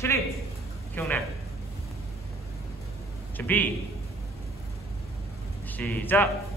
7위 기억나? 준비. 시작.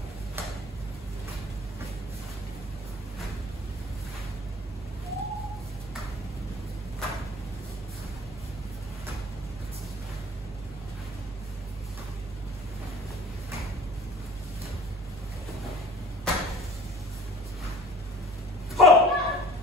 허!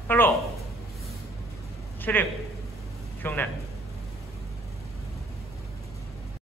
헬로. 7링